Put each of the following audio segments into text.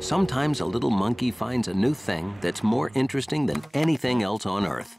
Sometimes a little monkey finds a new thing that's more interesting than anything else on Earth.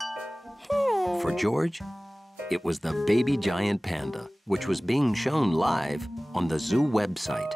For George, it was the baby giant panda, which was being shown live on the zoo website.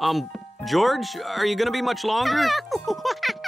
Um, George, are you gonna be much longer?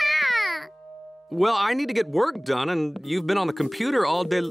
well, I need to get work done, and you've been on the computer all day.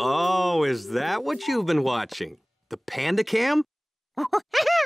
Oh, is that what you've been watching? The Panda Cam?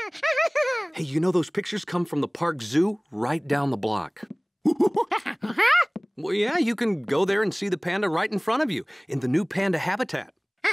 hey, you know those pictures come from the park zoo right down the block. well, yeah, you can go there and see the panda right in front of you in the new panda habitat.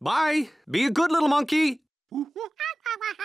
Bye. Be a good little monkey.